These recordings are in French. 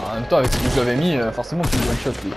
En même temps, avec ce que j'avais mis, euh, forcément tu le one shot lui.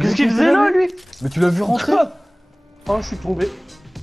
Qu'est-ce qu'il faisait là, lui Mais tu l'as vu rentrer Oh, je suis tombé.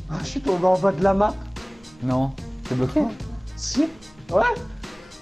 Ah, Je suis tombé en bas de la map. Non, t'es bloqué Si Ouais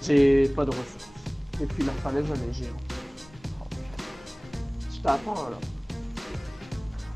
J'ai pas de ressources. Et puis la falaise, elle est géante. Oh. Je t'attends là.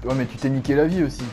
Ouais, mais tu t'es niqué la vie aussi.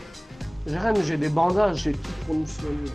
J'ai rien, mais j'ai des bandages, j'ai tout pour nous soigner.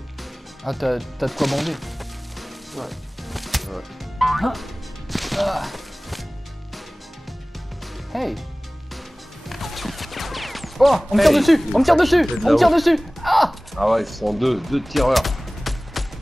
Ah, t'as t'as de quoi bander Ouais. Ah. Hey Oh On me tire Hey. dessus On me tire dessus On me tire dessus Ah Ah ouais, ils sont deux, deux tireurs.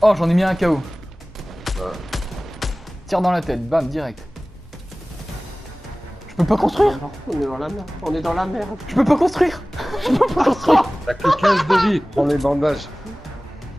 Oh, j'en ai mis un KO. Ouais. Tire dans la tête, bam, direct. Je peux pas construire? On est dans la merde. On est dans la merde. Je peux pas construire? Je peux pas construire T'as que 15 de vie. Prends les bandages.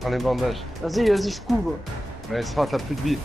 Prends les bandages. Vas-y, vas-y, je couvre. Mais sera, t'as plus de vie.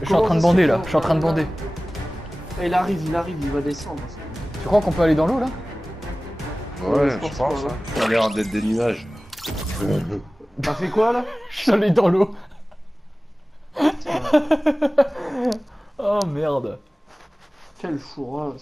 Je suis en train de bander là, je suis en train de bander. Et il arrive, il arrive, il va descendre. Tu crois qu'on peut aller dans l'eau là? Ouais, je je pense pense. pas, hein. Ça a l'air d'être des nuages. T'as fait quoi là? Je suis allé dans l'eau. oh merde. Quel chouros.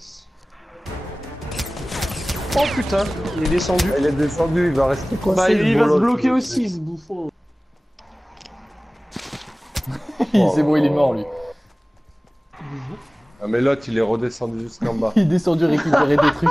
Oh putain, il est descendu. Il est descendu, il va rester coincé. Bah, il, il va se bloquer aussi, ce bouffon. C'est bon, il est mort lui. Ah, mais l'autre, il est redescendu jusqu'en bas. Il est descendu récupérer des trucs.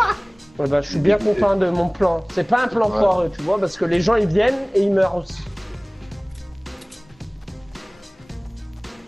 Ouais, bah, je suis bien content de mon plan. C'est pas un plan Ouais. foireux, tu vois, parce que les gens ils viennent et ils meurent aussi.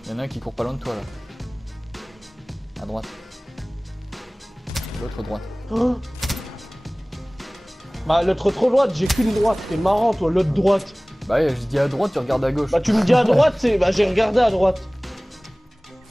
Il y en a un qui court pas loin de toi là. À droite. L'autre droite. Oh. Bah, l'autre trop droite, j'ai qu'une droite. T'es marrant, toi, l'autre droite. Bah ouais, je dis à droite, tu regardes à gauche. Bah, tu me dis à droite, c'est. Bah, j'ai regardé à droite.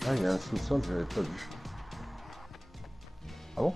Ah, il y a un sous-sol, j'avais pas vu. Ah bon?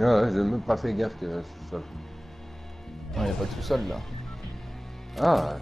Ouais, ouais, j'ai même pas fait gaffe qu'il y avait un sous-sol. Non, y a pas de sous-sol là. Ah,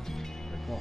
d'accord.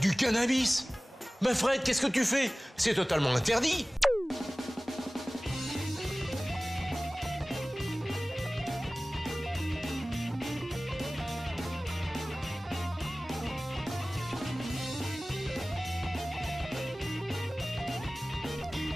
Du cannabis? Mais Fred, qu'est-ce que tu fais? C'est totalement interdit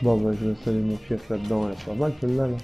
Bon bah je vais installer mon fief là-dedans, elle est pas mal celle-là là.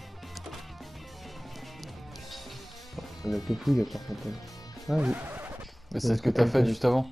Elle a été fouille par contre. Ah oui. Mais c'est ce que t'as fait juste avant.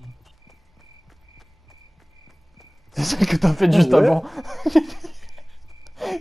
C'est celle que t'as fait juste avant.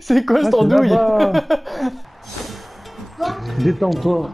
c'est quoi Ah, cette c'est andouille. Détends-toi.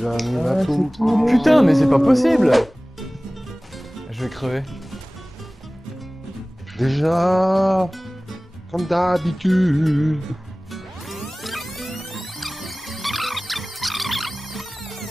J'arrive Ah. Putain, mais c'est pas possible crever. Déjà, comme d'habitude.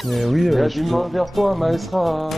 Mais oui, Il y euh, a je du vers toi, maestra.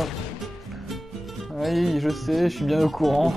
Oui, je sais, je suis bien au courant.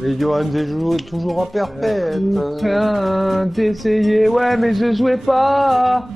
Mais Johan j'ai joué toujours à perpète. Putain, d'essayer, ouais, mais je jouais pas.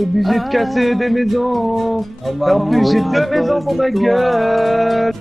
Obligé Ah. de casser des maisons. Ah, Et en plus, j'ai deux maisons pour ma gueule.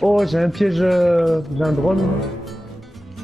Oh, j'ai un piège. euh, J'ai un drone.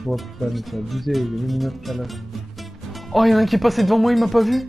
Oh putain, mais c'est abusé, il y a même une autre là. Oh, y'en a un qui est passé devant moi, il m'a pas vu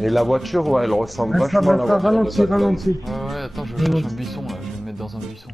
Et la voiture, ouais, elle ressemble Ah, ça vachement à la voiture. de ralentit, Batman. ralentit. Ouais, ouais, attends, je cherche un buisson là, je vais me mettre dans un buisson.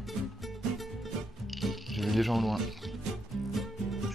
J'ai vu des gens au loin.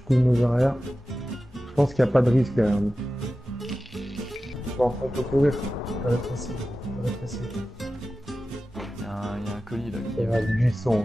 Je couvre nos arrières. Je pense qu'il n'y a pas de risque derrière nous. Bon, on peut courir. Ça va être facile. Ça va être facile. Il y, a un- il y a un colis là qui Il y a du buisson.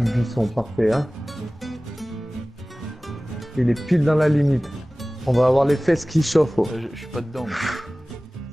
Du buisson, parfait, hein. Il est pile dans la limite. On va avoir les fesses qui chauffent. oh. Je, je suis pas dedans.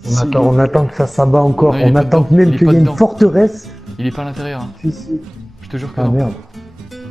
On, attend, on attend que ça s'abat encore. Non, on attend dedans. même qu'il y ait une forteresse. Il est pas à l'intérieur, hein. Si, si. je te jure que Ah non. merde.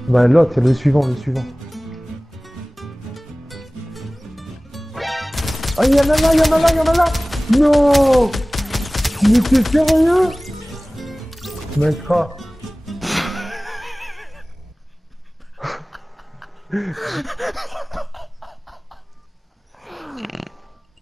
Bah l'autre, c'est le suivant, le suivant. Ah, il y en a là, il y en a là, il y en a là Non Mais t'es sérieux? Mettras.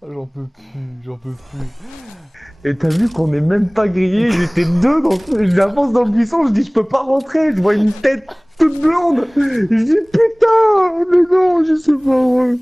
Ah, J'en peux plus, j'en peux plus. Et t'as vu qu'on est même pas grillé, j'étais deux dans j'avance dans le buisson, je dis je peux pas rentrer, je vois une tête toute blonde. Je dis putain, mais non, je sais pas ouais.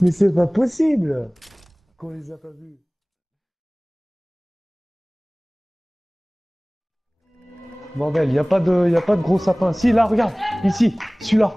Mais c'est pas possible qu'on les a pas vus. Bordel, y a pas de y a pas de gros sapin. Si là, regarde, ici, celui-là.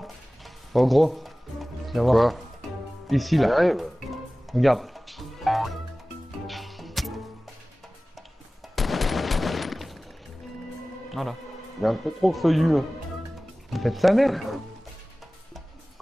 En gros. Viens voir. Quoi? Ici là. Regarde. Voilà. Il est un peu trop feuillu. hein. Faites sa mère.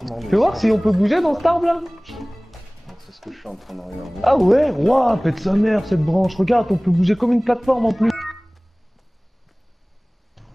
Comment on Fais voir si on peut bouger dans cet arbre là. C'est ce que je suis en train de regarder. Ah ouais, ouah, pète sa mère cette branche. Regarde, on peut bouger comme une plateforme en plus.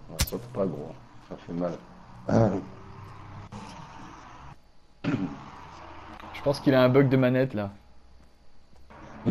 Ouais, saute pas gros. Ça fait mal. Ah. Je pense qu'il a un bug de manette là.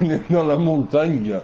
Il est dans la montagne.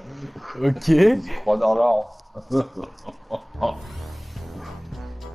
Ok. Croit dans l'or.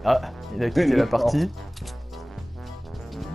Ah, il a quitté la partie.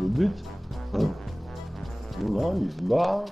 Le but Non, il se barre.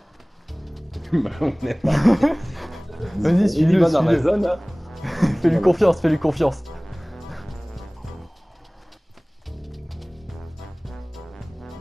on est pas. Vas-y, suis-le, dans la zone. hein. Fais-lui confiance, fais-lui confiance.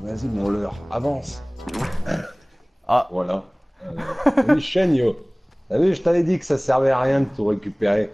Vas-y, mon leurre, avance. Ah. Voilà. Euh, chaîne, yo. T'as vu, je t'avais dit que ça servait à rien de tout récupérer.